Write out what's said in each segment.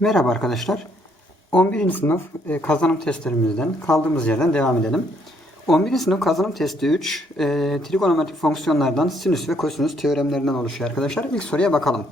Merhaba arkadaşlar. 11. sınıf e, kazanım testlerimizden kaldığımız yerden devam edelim. 11. sınıf kazanım testi 3 e, trigonometrik fonksiyonlardan sinüs ve kosinüs teoremlerinden oluşuyor arkadaşlar. İlk soruya bakalım.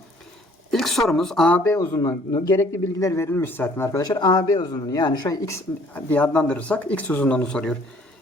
İlk sorumuz AB uzunluğunu gerekli bilgiler verilmiş zaten arkadaşlar. AB uzunluğunu yani şurayı x diye adlandırırsak x uzunluğunu soruyor.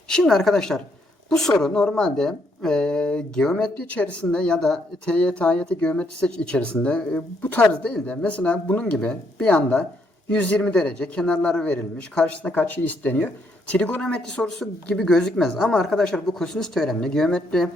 Şimdi arkadaşlar bu soru normalde e, geometri içerisinde ya da TYT, AYT geometrisi içerisinde e, bu tarz değil de mesela bunun gibi bir anda 120 derece kenarları verilmiş. Karşısında kaçı isteniyor. Trigonometri sorusu gibi gözükmez. Ama arkadaşlar bu kosinüs teoremini geometri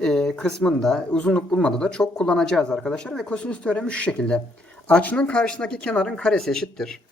e, kısmında uzunluk bulmada da çok kullanacağız arkadaşlar. Ve kosinüs teoremi şu şekilde. Açının karşısındaki kenarın karesi eşittir.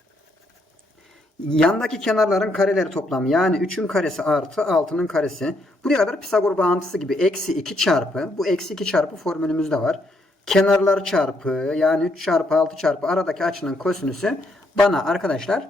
Yandaki kenarların kareleri toplamı yani 3'ün karesi artı 6'nın karesi. Buraya kadar Pisagor bağıntısı gibi eksi 2 çarpı. Bu eksi 2 çarpı formülümüzde var. Kenarlar çarpı yani 3 çarpı 6 çarpı aradaki açının kosinüsü bana arkadaşlar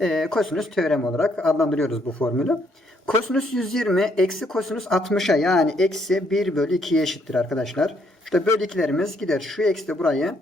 e, kosinüs teoremi olarak adlandırıyoruz bu formülü. Kosinüs 120 eksi kosinüs 60'a yani eksi 1 bölü 2'ye eşittir arkadaşlar. İşte bölü 2'lerimiz gider. Şu eksi de burayı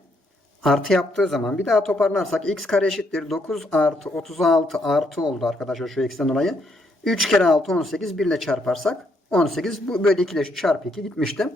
Artı yaptığı zaman bir daha toparlarsak x kare eşittir 9 artı 36 artı oldu arkadaşlar şu x'ten dolayı. 3 kere 6 18 1 ile çarparsak 18 bu böyle 2 ile çarpı 2 gitmişti.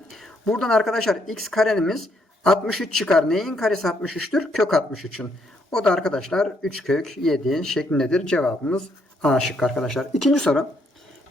Buradan arkadaşlar x karemiz 63 çıkar. Neyin karesi 63'tür? Kök 63'ün. O da arkadaşlar 3 kök 7 şeklindedir. Cevabımız A şık arkadaşlar. İkinci soru.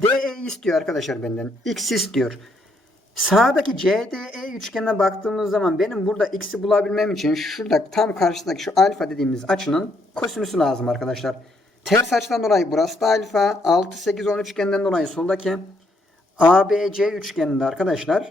DE istiyor arkadaşlar benden. X istiyor. Sağdaki CDE üçgenine baktığımız zaman benim burada x'i bulabilmem için şurada tam karşısındaki şu alfa dediğimiz açının kosinüsü lazım arkadaşlar. Ters açıdan dolayı burası da alfa. 6, 8, 10 üçgeninden dolayı soldaki ABC üçgeninde arkadaşlar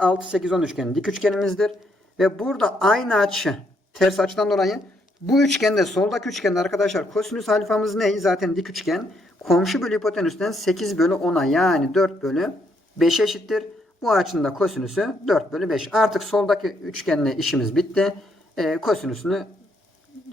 6, 8, 10 üçgeni dik üçgenimizdir. Ve burada aynı açı ters açıdan dolayı bu üçgende soldaki üçgende arkadaşlar kosinüs alfamız ne? Zaten dik üçgen. Komşu bölü hipotenüsten 8 bölü 10'a yani 4 bölü 5 eşittir. Bu açının da kosinüsü 4 bölü 5. Artık soldaki üçgenle işimiz bitti. E, kosinüsünü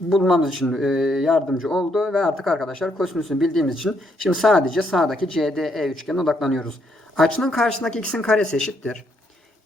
bulmamız için e, yardımcı oldu ve artık arkadaşlar kosinüsünü bildiğimiz için şimdi sadece sağdaki CDE üçgenine odaklanıyoruz. Açının karşısındaki x'in karesi eşittir.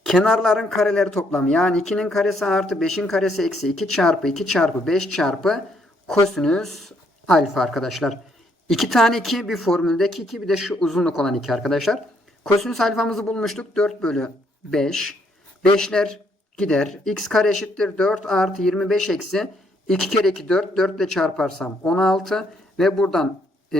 Kenarların kareleri toplamı yani 2'nin karesi artı 5'in karesi eksi 2 çarpı 2 çarpı 5 çarpı kosinüs alfa arkadaşlar. 2 tane 2 bir formüldeki 2 bir de şu uzunluk olan 2 arkadaşlar. Kosinüs alfamızı bulmuştuk. 4 bölü 5. 5'ler gider. x kare eşittir 4 artı 25 eksi 2 kere 2 4. 4 ile çarparsam 16. Ve buradan e,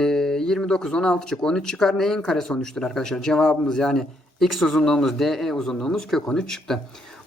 29 16 çık 13 çıkar. Neyin karesi 13'tür arkadaşlar? Cevabımız yani x uzunluğumuz DE uzunluğumuz kök 13 çıktı.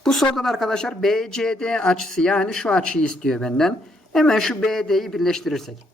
Bu sorudan arkadaşlar BCD açısı yani şu açıyı istiyor benden. Hemen şu BD'yi birleştirirsek.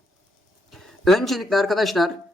Öncelikle arkadaşlar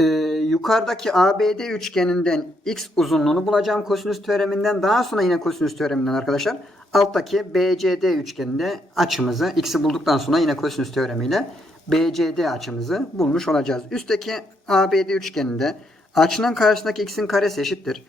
ee, yukarıdaki ABD üçgeninden x uzunluğunu bulacağım kosinüs teoreminden. Daha sonra yine kosinüs teoreminden arkadaşlar. Alttaki BCD üçgeninde açımızı x'i bulduktan sonra yine kosinüs teoremiyle BCD açımızı bulmuş olacağız. Üstteki ABD üçgeninde açının karşısındaki x'in karesi eşittir.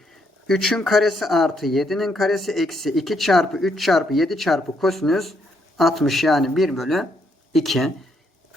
3'ün karesi artı 7'nin karesi eksi 2 çarpı 3 çarpı 7 çarpı kosinüs 60 yani 1 bölü 2.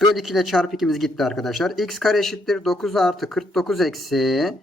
Böl 2 ile çarpı 2'miz gitti arkadaşlar. x kare eşittir 9 artı 49 eksi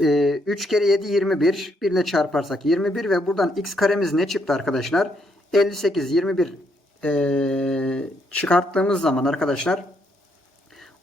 e, 3 kere 7 21. 1 ile çarparsak 21 ve buradan x karemiz ne çıktı arkadaşlar? 58 21 e, çıkarttığımız zaman arkadaşlar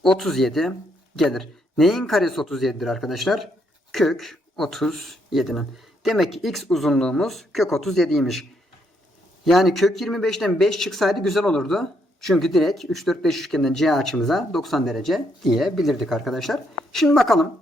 37 gelir. Neyin karesi 37'dir arkadaşlar? Kök 37'nin. Demek ki x uzunluğumuz kök 37'ymiş. Yani kök 25'ten 5 çıksaydı güzel olurdu. Çünkü direkt 3, 4, 5 üçgeninden C açımıza 90 derece diyebilirdik arkadaşlar. Şimdi bakalım.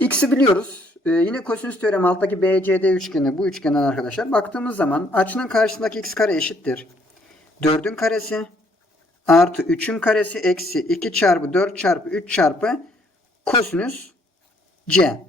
X'i biliyoruz. Ee, yine kosinüs teoremi alttaki BCD üçgeni bu üçgenden arkadaşlar. Baktığımız zaman açının karşısındaki x kare eşittir. 4'ün karesi artı 3'ün karesi eksi 2 çarpı 4 çarpı 3 çarpı kosinüs C.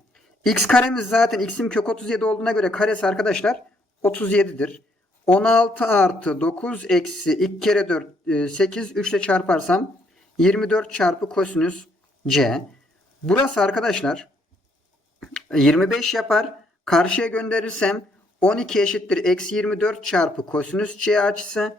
X karemiz zaten x'in kök 37 olduğuna göre karesi arkadaşlar 37'dir. 16 artı 9 eksi 2 kere 4 8 3 ile çarparsam 24 çarpı kosinüs C. Burası arkadaşlar 25 yapar. Karşıya gönderirsem 12 eşittir eksi 24 çarpı kosinüs C açısı.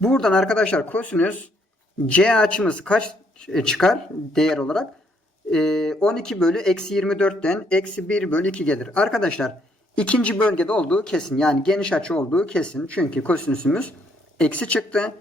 Buradan arkadaşlar kosinüs C açımız kaç çıkar değer olarak? 12 bölü eksi 24'ten eksi 1 bölü 2 gelir. Arkadaşlar ikinci bölgede olduğu kesin. Yani geniş açı olduğu kesin. Çünkü kosinüsümüz eksi çıktı.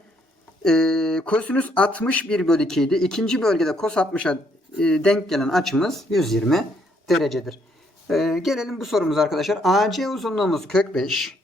e, kosinüs 61 bölü 2 idi. İkinci bölgede kos 60'a e, denk gelen açımız 120 derecedir. E, gelelim bu sorumuza arkadaşlar. AC uzunluğumuz kök 5.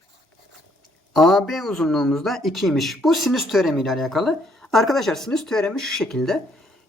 AB uzunluğumuz da 2'ymiş. Bu sinüs teoremi ile alakalı. Arkadaşlar sinüs teoremi şu şekilde.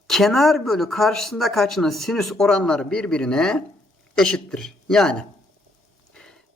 Kenar bölü karşısında kaçının sinüs oranları birbirine eşittir. Yani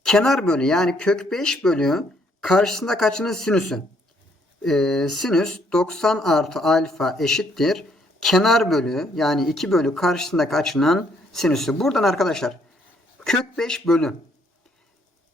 kenar bölü yani kök 5 bölü karşısında kaçının sinüsü. Ee, sinüs 90 artı alfa eşittir. Kenar bölü yani 2 bölü karşısındaki açının sinüsü. Buradan arkadaşlar kök 5 bölü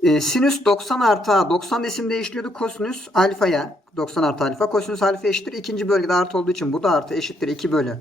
e, sinüs 90 artı a 90 isim değiştiriyordu. Kosinüs alfaya 90 artı alfa. Kosinüs alfa eşittir. İkinci bölgede artı olduğu için bu da artı eşittir 2 bölü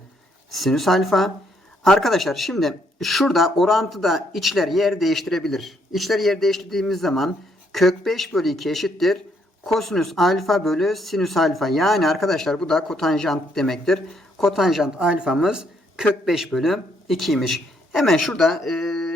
sinüs alfa. Arkadaşlar şimdi şurada orantıda içler yer değiştirebilir. İçler yer değiştirdiğimiz zaman kök 5 bölü 2 eşittir. Kosinüs alfa bölü sinüs alfa. Yani arkadaşlar bu da kotanjant demektir. Kotanjant alfamız kök 5 bölü 2'ymiş. Hemen şurada e,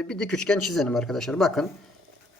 bir dik üçgen çizelim arkadaşlar. Bakın.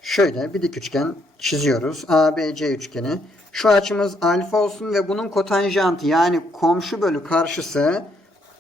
Şöyle bir dik üçgen çiziyoruz. ABC üçgeni. Şu açımız alfa olsun ve bunun kotanjantı yani komşu bölü karşısı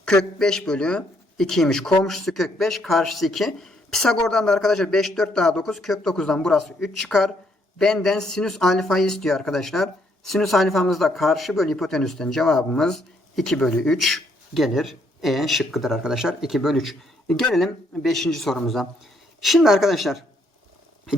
kök 5 bölü 2'ymiş. Komşusu kök 5, karşısı 2. Pisagor'dan da arkadaşlar 5, 4 daha 9. Kök 9'dan burası 3 çıkar. Benden sinüs alfayı istiyor arkadaşlar. Sinüs alfamız da karşı bölü hipotenüsten cevabımız 2 bölü 3 gelir. E şıkkıdır arkadaşlar. 2 bölü 3. Gelelim 5. sorumuza. Şimdi arkadaşlar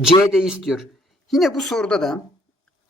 CD istiyor. Yine bu soruda da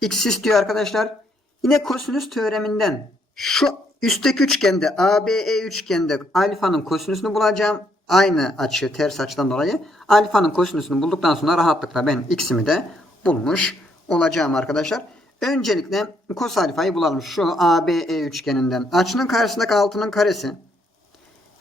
X istiyor arkadaşlar. Yine kosinüs teoreminden şu üstteki üçgende ABE üçgende alfanın kosinüsünü bulacağım. Aynı açı ters açıdan dolayı alfanın kosinüsünü bulduktan sonra rahatlıkla ben x'imi de bulmuş olacağım arkadaşlar. Öncelikle kos alfayı bulalım. Şu ABE üçgeninden. Açının karşısındaki altının karesi.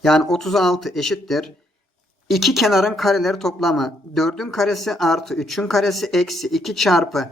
Yani 36 eşittir. İki kenarın kareleri toplamı 4'ün karesi artı 3'ün karesi eksi 2 çarpı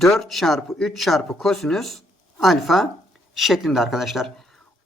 4 çarpı 3 çarpı kosinüs alfa şeklinde arkadaşlar.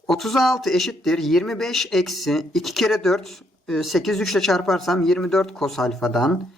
36 eşittir 25 eksi 2 kere 4 e, 8 3 ile çarparsam 24 kos alfadan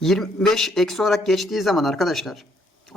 25 eksi olarak geçtiği zaman arkadaşlar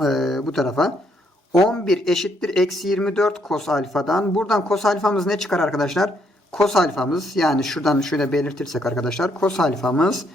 e, bu tarafa 11 eşittir eksi 24 kos alfadan buradan kos alfamız ne çıkar arkadaşlar? Kos alfamız yani şuradan şöyle belirtirsek arkadaşlar kos alfamız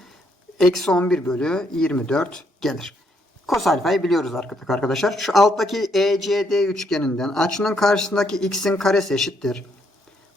eksi 11 bölü 24 gelir. Kos alfayı biliyoruz arkadaşlar. Şu alttaki ECD üçgeninden açının karşısındaki x'in karesi eşittir.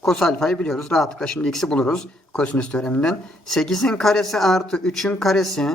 Kos alfayı biliyoruz. Rahatlıkla şimdi x'i buluruz. Kosinüs teoreminden. 8'in karesi artı 3'ün karesi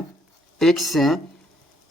eksi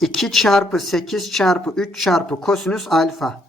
2 çarpı 8 çarpı 3 çarpı kosinüs alfa.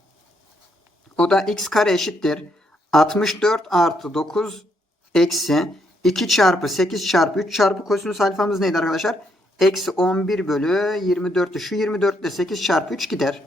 O da x kare eşittir. 64 artı 9 eksi 2 çarpı 8 çarpı 3 çarpı kosinüs alfamız neydi arkadaşlar? Eksi 11 bölü 24'tü. Şu 24 ile 8 çarpı 3 gider.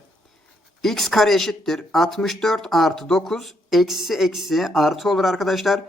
x kare eşittir. 64 artı 9 eksi eksi artı olur arkadaşlar.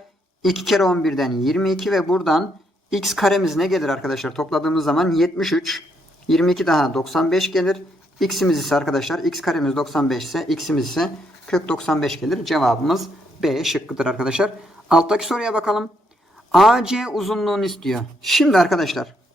2 kere 11'den 22 ve buradan x karemiz ne gelir arkadaşlar? Topladığımız zaman 73. 22 daha 95 gelir. x'imiz ise arkadaşlar x karemiz 95 ise x'imiz ise kök 95 gelir. Cevabımız B şıkkıdır arkadaşlar. Alttaki soruya bakalım. AC uzunluğunu istiyor. Şimdi arkadaşlar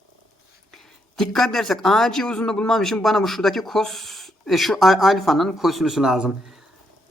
dikkat edersek AC uzunluğu bulmam için bana bu şuradaki kos e, şu alfanın kosinüsü lazım.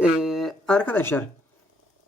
Ee, arkadaşlar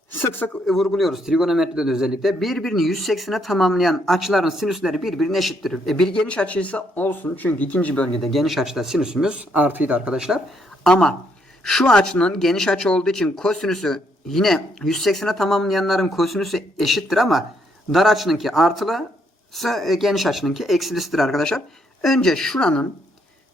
sık sık vurguluyoruz trigonometride de özellikle birbirini 180'e tamamlayan açıların sinüsleri birbirine eşittir. E, bir geniş açıysa olsun çünkü ikinci bölgede geniş açıda sinüsümüz artıydı arkadaşlar. Ama şu açının geniş açı olduğu için kosinüsü yine 180'e tamamlayanların kosinüsü eşittir ama dar açınınki artılı ise geniş açınınki eksilisidir arkadaşlar. Önce şuranın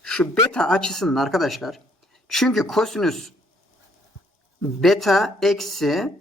şu beta açısının arkadaşlar çünkü kosinüs beta eksi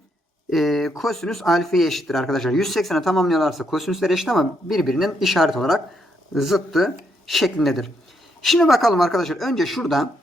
e, kosinüs alfaya eşittir arkadaşlar. 180'e tamamlıyorlarsa kosinüsler eşit ama birbirinin işaret olarak zıttı şeklindedir. Şimdi bakalım arkadaşlar. Önce şurada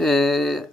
e,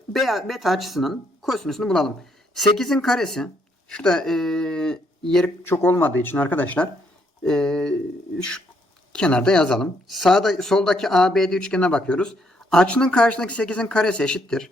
beta açısının kosinüsünü bulalım. 8'in karesi şurada e, yer çok olmadığı için arkadaşlar e, şu kenarda yazalım. Sağda soldaki ABD üçgenine bakıyoruz. Açının karşısındaki 8'in karesi eşittir.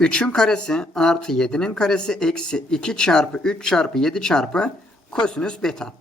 3'ün karesi artı 7'nin karesi eksi 2 çarpı 3 çarpı 7 çarpı kosinüs beta.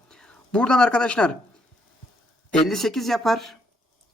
Buradan arkadaşlar 58 yapar.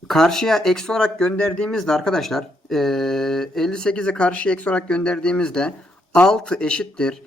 Karşıya eksi olarak gönderdiğimizde arkadaşlar 58'i karşıya eksi olarak gönderdiğimizde 6 eşittir.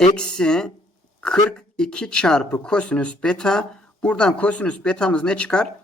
Eksi 42 çarpı kosinüs beta. Buradan kosinüs betamız ne çıkar?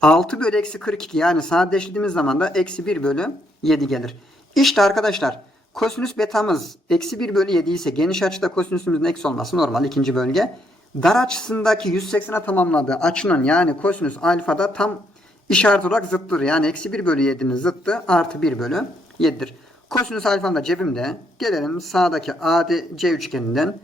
6 bölü eksi 42 yani sadeleştirdiğimiz zaman da eksi 1 bölü 7 gelir. İşte arkadaşlar kosinüs betamız eksi 1 bölü 7 ise geniş açıda kosinüsümüzün eksi olması normal ikinci bölge. Dar açısındaki 180'e tamamladığı açının yani kosinüs alfada tam işaret olarak zıttır. Yani eksi 1 bölü 7'nin zıttı artı 1 bölü 7'dir. Kosinüs alfam da cebimde. Gelelim sağdaki ADC üçgeninden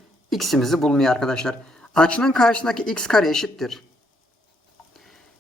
x'imizi bulmaya arkadaşlar. Açının karşısındaki x kare eşittir.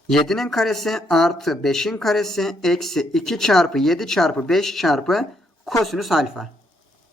7'nin karesi artı 5'in karesi eksi 2 çarpı 7 çarpı 5 çarpı kosinüs alfa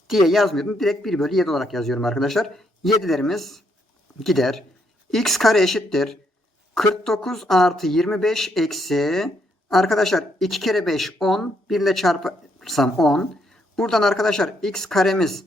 diye yazmıyordum. Direkt 1 bölü 7 olarak yazıyorum arkadaşlar. 7'lerimiz gider. x kare eşittir. 49 artı 25 eksi arkadaşlar 2 kere 5 10 1 ile çarparsam 10. Buradan arkadaşlar x karemiz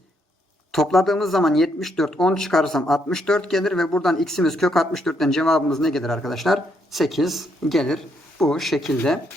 Topladığımız zaman 74 10 çıkarırsam 64 gelir ve buradan x'imiz kök 64'ten cevabımız ne gelir arkadaşlar? 8 gelir. Bu şekilde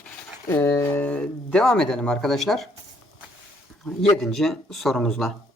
ee, devam edelim arkadaşlar. 7. sorumuzla.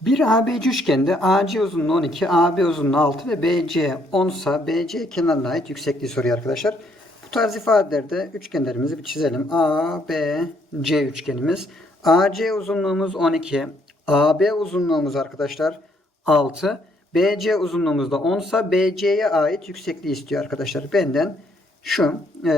Bir ABC üçgende AC uzunluğu 12, AB uzunluğu 6 ve BC 10 ise BC kenarına ait yüksekliği soruyor arkadaşlar. Bu tarz ifadelerde üçgenlerimizi bir çizelim. A, B, C üçgenimiz. AC uzunluğumuz 12, AB uzunluğumuz arkadaşlar 6. BC uzunluğumuz da 10 ise BC'ye ait yüksekliği istiyor arkadaşlar. Benden şu e,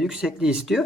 yüksekliği istiyor.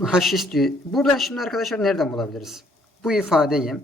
H istiyor. Buradan şimdi arkadaşlar nereden bulabiliriz? Bu ifadeyi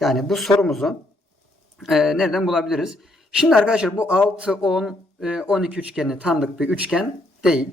yani bu sorumuzu e, nereden bulabiliriz? Şimdi arkadaşlar bu 6, 10, e, 12 üçgeni tanıdık bir üçgen değil.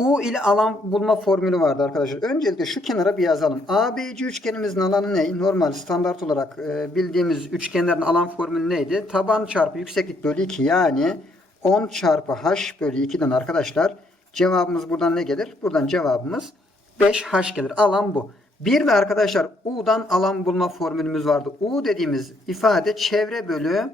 U ile alan bulma formülü vardı arkadaşlar. Öncelikle şu kenara bir yazalım. ABC üçgenimizin alanı ne? Normal standart olarak e, bildiğimiz üçgenlerin alan formülü neydi? Taban çarpı yükseklik bölü 2 yani 10 çarpı h bölü 2'den arkadaşlar cevabımız buradan ne gelir? Buradan cevabımız 5h gelir. Alan bu. Bir de arkadaşlar U'dan alan bulma formülümüz vardı. U dediğimiz ifade çevre bölü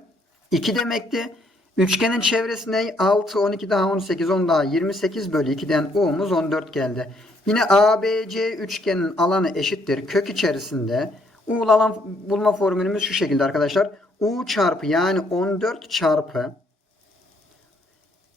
2 demekti. Üçgenin çevresine 6, 12 daha 18, 10 daha 28 bölü 2'den U'muz 14 geldi. Yine ABC üçgenin alanı eşittir. Kök içerisinde U'lu alan bulma formülümüz şu şekilde arkadaşlar. U çarpı yani 14 çarpı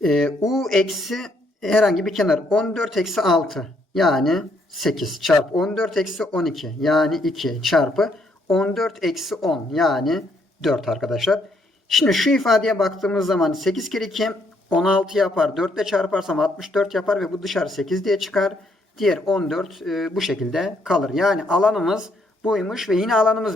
e, U eksi herhangi bir kenar 14 eksi 6 yani 8 çarpı 14 eksi 12 yani 2 çarpı 14 eksi 10 yani 4 arkadaşlar. Şimdi şu ifadeye baktığımız zaman 8 kere 2 16 yapar. 4 ile çarparsam 64 yapar ve bu dışarı 8 diye çıkar. Diğer 14 e, bu şekilde kalır. Yani alanımız buymuş ve yine alanımız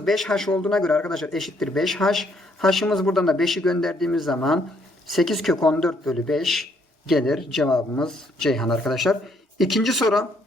5h olduğuna göre arkadaşlar eşittir 5h. h'ımız buradan da 5'i gönderdiğimiz zaman 8 kök 14 bölü 5 gelir. Cevabımız Ceyhan arkadaşlar. İkinci soru.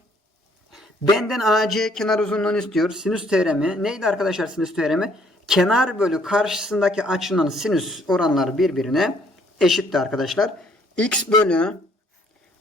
Benden AC kenar uzunluğunu istiyor. Sinüs teoremi. Neydi arkadaşlar sinüs teoremi? Kenar bölü karşısındaki açının sinüs oranları birbirine eşitti arkadaşlar. X bölü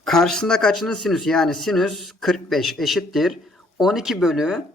karşısındaki açının sinüs yani sinüs 45 eşittir. 12 bölü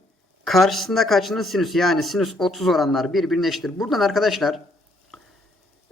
karşısındaki açının sinüs yani sinüs 30 oranları birbirine eşittir. Buradan arkadaşlar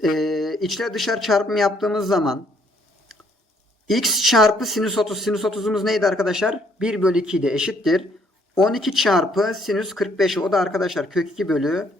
e, içler dışarı çarpımı yaptığımız zaman x çarpı sinüs 30 sinüs 30'umuz neydi arkadaşlar? 1 bölü 2 de eşittir. 12 çarpı sinüs 45 o da arkadaşlar kök 2 bölü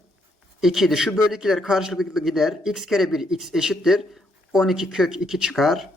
2 idi. Şu bölü 2'ler karşılıklı gider. x kere 1 x eşittir. 12 kök 2 çıkar.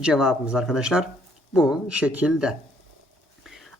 Cevabımız arkadaşlar bu şekilde.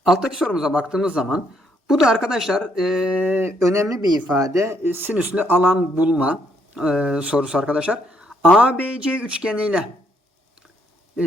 Alttaki sorumuza baktığımız zaman bu da arkadaşlar e, önemli bir ifade. E, sinüslü alan bulma e, sorusu arkadaşlar. ABC üçgeniyle e,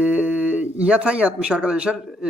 yatay yatmış arkadaşlar. E,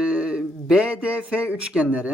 BDF üçgenleri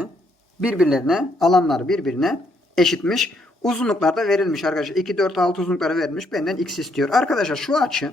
birbirlerine alanları birbirine eşitmiş. Uzunluklar da verilmiş arkadaşlar. 2, 4, 6 uzunlukları verilmiş. Benden x istiyor. Arkadaşlar şu açı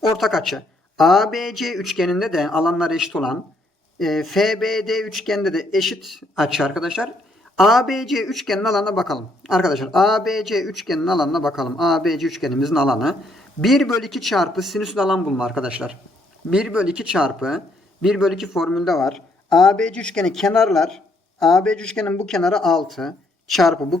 ortak açı. ABC üçgeninde de alanlar eşit olan e, FBD üçgeninde de eşit açı arkadaşlar. ABC üçgenin alanına bakalım. Arkadaşlar ABC üçgenin alanına bakalım. ABC üçgenimizin alanı 1 bölü 2 çarpı sinüsün alan bulma arkadaşlar. 1 bölü 2 çarpı 1 bölü 2 formülde var. ABC üçgeni kenarlar ABC üçgenin bu kenarı 6 çarpı bu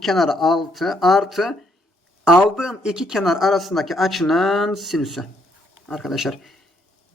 kenarı 6 artı aldığım iki kenar arasındaki açının sinüsü. Arkadaşlar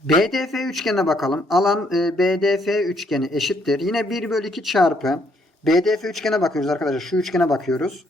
BDF üçgenine bakalım. Alan e, BDF üçgeni eşittir. Yine 1 bölü 2 çarpı BDF üçgene bakıyoruz arkadaşlar. Şu üçgene bakıyoruz.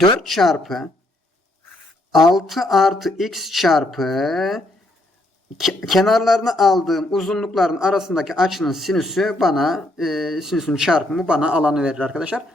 4 çarpı 6 artı x çarpı ke- kenarlarını aldığım uzunlukların arasındaki açının sinüsü bana e, sinüsün çarpımı bana alanı verir arkadaşlar.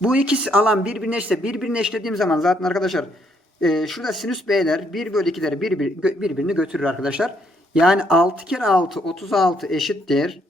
Bu ikisi alan birbirine eşitse birbirine eşitlediğim zaman zaten arkadaşlar e, şurada sinüs b'ler 1 bölü 2'leri birbir, gö- birbirini götürür arkadaşlar. Yani 6 kere 6 36 eşittir.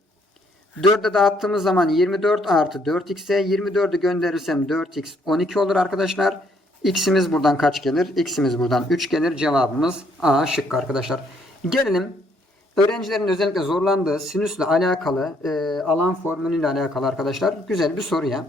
4'e dağıttığımız zaman 24 artı 4x'e 24'ü gönderirsem 4x 12 olur arkadaşlar. X'imiz buradan kaç gelir? X'imiz buradan 3 gelir. Cevabımız A şıkkı arkadaşlar. Gelelim öğrencilerin özellikle zorlandığı sinüsle alakalı e, alan formülüyle alakalı arkadaşlar. Güzel bir soruya.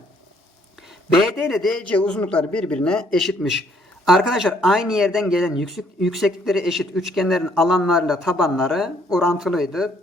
BD ile DC uzunlukları birbirine eşitmiş. Arkadaşlar aynı yerden gelen yüksek, yükseklikleri eşit üçgenlerin alanlarıyla tabanları orantılıydı.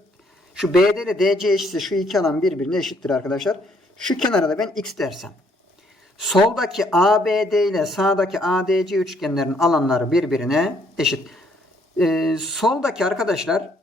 Şu BD ile DC eşitse şu iki alan birbirine eşittir arkadaşlar. Şu kenara da ben x dersem. Soldaki ABD ile sağdaki ADC üçgenlerin alanları birbirine eşit. Ee, soldaki arkadaşlar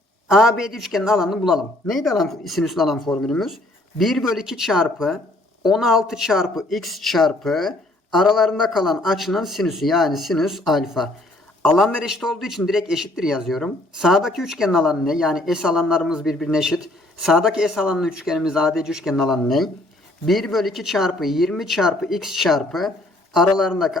ABD üçgenin alanını bulalım. Neydi alan, sinüslü alan formülümüz? 1 bölü 2 çarpı 16 çarpı x çarpı aralarında kalan açının sinüsü yani sinüs alfa. Alanlar eşit olduğu için direkt eşittir yazıyorum. Sağdaki üçgenin alanı ne? Yani S alanlarımız birbirine eşit. Sağdaki S alanlı üçgenimiz ADC üçgenin alanı ne? 1 bölü 2 çarpı 20 çarpı x çarpı aralarındaki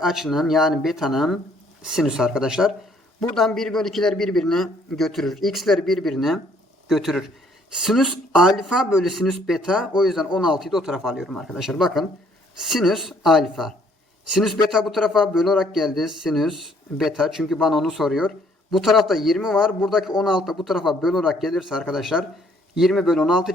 açının yani betanın sinüsü arkadaşlar. Buradan 1 bölü 2'ler birbirine götürür. X'ler birbirine götürür. Sinüs alfa bölü sinüs beta. O yüzden 16'yı da o tarafa alıyorum arkadaşlar. Bakın. Sinüs alfa. Sinüs beta bu tarafa bölü olarak geldi. Sinüs beta. Çünkü bana onu soruyor. Bu tarafta 20 var. Buradaki 16 da bu tarafa bölü olarak gelirse arkadaşlar 20 bölü 16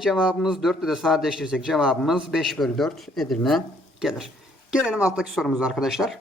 cevabımız. 4 ile de sadeleştirirsek cevabımız 5 bölü 4 Edirne gelir. Gelelim alttaki sorumuza arkadaşlar.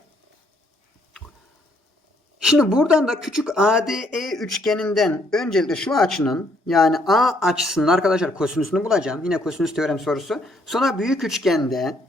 Şimdi buradan da küçük ADE üçgeninden öncelikle şu açının yani A açısının arkadaşlar kosinüsünü bulacağım. Yine kosinüs teorem sorusu. Sonra büyük üçgende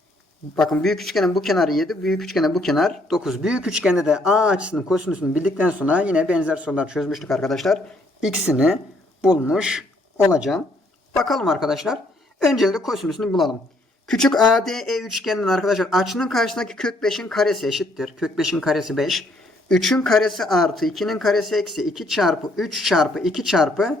bakın büyük üçgenin bu kenarı 7, büyük üçgenin bu kenar 9. Büyük üçgende de A açısının kosinüsünü bildikten sonra yine benzer sorular çözmüştük arkadaşlar. X'ini bulmuş olacağım. Bakalım arkadaşlar. Öncelikle kosinüsünü bulalım. Küçük ADE üçgeninin arkadaşlar açının karşısındaki kök 5'in karesi eşittir. Kök 5'in karesi 5. 3'ün karesi artı 2'nin karesi eksi 2 çarpı 3 çarpı 2 çarpı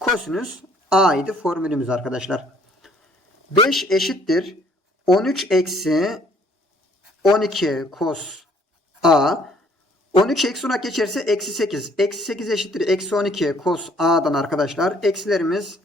kosinüs a idi formülümüz arkadaşlar. 5 eşittir 13 eksi 12 kos a 13 eksi 10'a geçerse eksi 8. Eksi 8 eşittir eksi 12 kos a'dan arkadaşlar. Eksilerimiz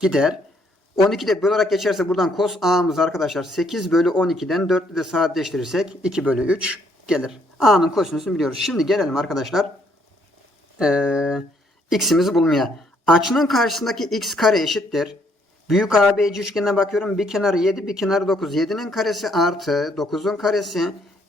gider. 12 de böl olarak geçerse buradan kos a'mız arkadaşlar 8 bölü 12'den 4'lü de sadeleştirirsek 2 bölü 3 gelir. A'nın kosinüsünü biliyoruz. Şimdi gelelim arkadaşlar. Ee, x'imizi bulmaya. Açının karşısındaki x kare eşittir. Büyük ABC üçgenine bakıyorum. Bir kenarı 7 bir kenarı 9. 7'nin karesi artı 9'un karesi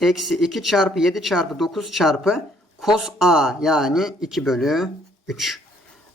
eksi 2 çarpı 7 çarpı 9 çarpı cos a yani 2 bölü 3.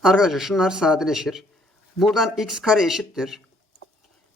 Arkadaşlar şunlar sadeleşir. Buradan x kare eşittir.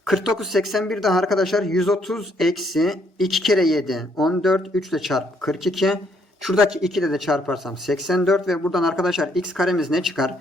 49 81 daha arkadaşlar 130 eksi 2 kere 7 14 3 ile çarp 42 şuradaki 2 ile de çarparsam 84 ve buradan arkadaşlar x karemiz ne çıkar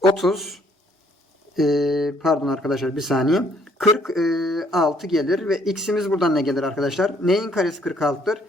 30 e, pardon arkadaşlar bir saniye 46 gelir ve x'imiz buradan ne gelir arkadaşlar neyin karesi 46'dır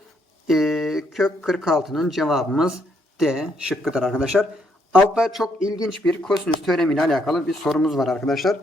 e, kök 46'nın cevabımız D şıkkıdır arkadaşlar altta çok ilginç bir kosinüs teoremi ile alakalı bir sorumuz var arkadaşlar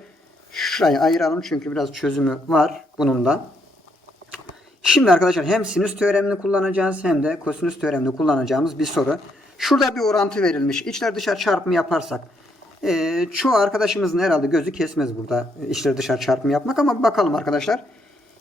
Şurayı ayıralım çünkü biraz çözümü var bunun da. Şimdi arkadaşlar hem sinüs teoremini kullanacağız hem de kosinüs teoremini kullanacağımız bir soru. Şurada bir orantı verilmiş. İçler dışarı çarpımı yaparsak. E, çoğu arkadaşımızın herhalde gözü kesmez burada içler dışarı çarpımı yapmak ama bakalım arkadaşlar.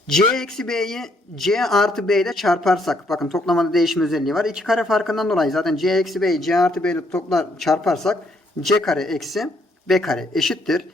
C eksi B'yi C artı B ile çarparsak. Bakın toplamada değişim özelliği var. İki kare farkından dolayı zaten C eksi B'yi C artı B ile toplar, çarparsak C kare eksi B kare eşittir.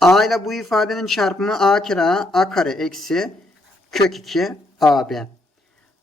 A ile bu ifadenin çarpımı A kere A, A kare eksi kök 2 AB.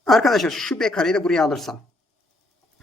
Arkadaşlar şu B kareyi de buraya alırsam.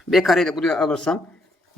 B kareyi de buraya alırsam.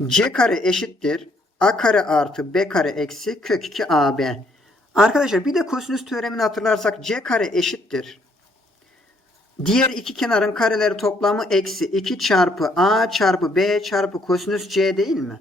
C kare eşittir. A kare artı B kare eksi kök 2 AB. Arkadaşlar bir de kosinüs teoremini hatırlarsak C kare eşittir. Diğer iki kenarın kareleri toplamı eksi 2 çarpı A çarpı B çarpı kosinüs C değil mi?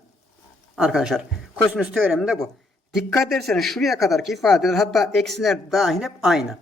Arkadaşlar kosinüs teoremi de bu. Dikkat ederseniz şuraya kadarki ifadeler hatta eksiler dahil hep aynı.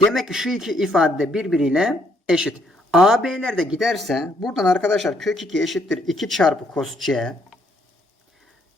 Demek ki şu iki ifade de birbiriyle eşit. AB'ler de giderse buradan arkadaşlar kök 2 eşittir 2 çarpı cos C.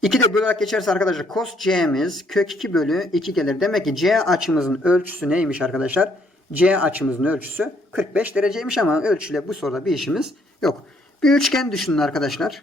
2 de bölerek geçerse arkadaşlar cos C'miz kök 2 bölü 2 gelir. Demek ki C açımızın ölçüsü neymiş arkadaşlar? C açımızın ölçüsü 45 dereceymiş ama ölçüyle bu soruda bir işimiz yok. Bir üçgen düşünün arkadaşlar.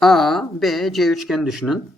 A, B, C üçgeni düşünün.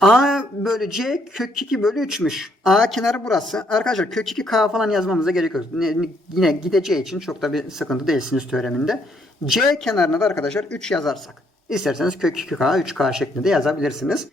A bölü C kök 2 bölü 3'müş. A kenarı burası. Arkadaşlar kök 2K falan yazmamıza gerek yok. Ne- Yine gideceği için çok da bir sıkıntı değil sinüs teoreminde. C kenarına da arkadaşlar 3 yazarsak. İsterseniz kök 2K 3K şeklinde yazabilirsiniz.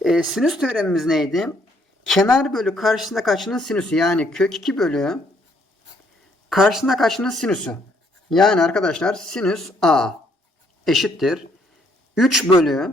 E, sinüs teoremimiz neydi? Kenar bölü karşısında kaçının sinüsü yani kök 2 bölü karşısında kaçının sinüsü. Yani arkadaşlar sinüs A eşittir. 3 bölü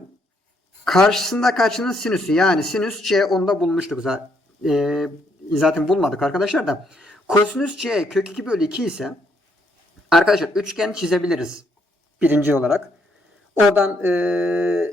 Karşısında kaçının sinüsü yani sinüs C onu da bulmuştuk zaten. zaten bulmadık arkadaşlar da. Kosinüs C kök 2 bölü 2 ise arkadaşlar üçgen çizebiliriz. Birinci olarak. Oradan e,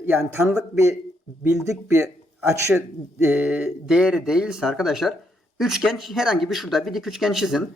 yani tanıdık bir bildik bir açı e, değeri değilse arkadaşlar üçgen herhangi bir şurada bir dik üçgen çizin.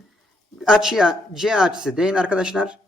Açıya C açısı deyin arkadaşlar.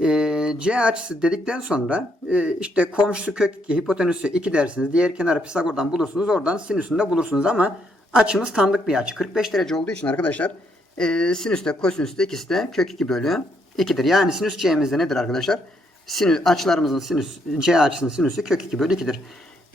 E, C açısı dedikten sonra e, işte komşusu kök 2, hipotenüsü 2 dersiniz. Diğer kenarı Pisagor'dan bulursunuz. Oradan sinüsünü de bulursunuz ama açımız tanıdık bir açı. 45 derece olduğu için arkadaşlar e, sinüs de kosinüs de ikisi de kök 2 bölü 2'dir. Yani sinüs C'miz de nedir arkadaşlar? Sinüs, açılarımızın sinüs C açısının sinüsü kök 2 bölü 2'dir.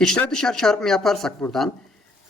İçler dışarı çarpımı yaparsak buradan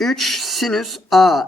3 sinüs A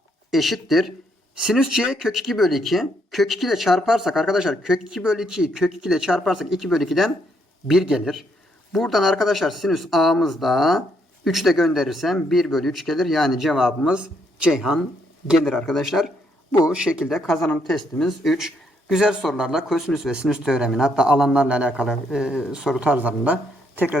eşittir. Sinüs C kök 2 bölü 2. Kök 2 ile çarparsak arkadaşlar kök 2 bölü 2'yi kök 2 ile çarparsak 2 bölü 2'den 1 gelir. Buradan arkadaşlar sinüs A'mız da 3 de gönderirsem 1 bölü 3 gelir. Yani cevabımız Ceyhan gelir arkadaşlar. Bu şekilde kazanan testimiz 3. Güzel sorularla kosinüs ve sinüs teoremini hatta alanlarla alakalı e, soru tarzlarında tekrar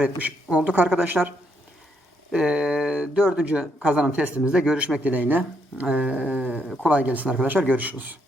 etmiş olduk arkadaşlar. E, dördüncü kazanan testimizde görüşmek dileğiyle. E, kolay gelsin arkadaşlar. Görüşürüz.